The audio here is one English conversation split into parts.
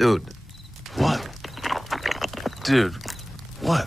Dude. What? Dude. What?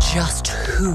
Just who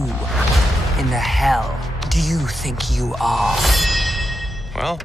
in the hell do you think you are? Well,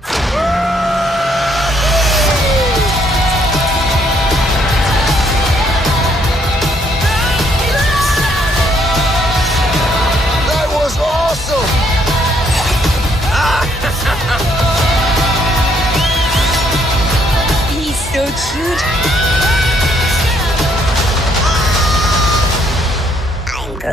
so.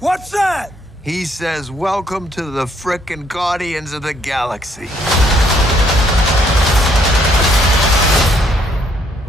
What's that? He says, Welcome to the frickin' Guardians of the Galaxy.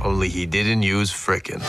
Only he didn't use frickin'.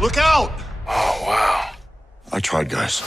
look out! Oh, wow. I tried, guys.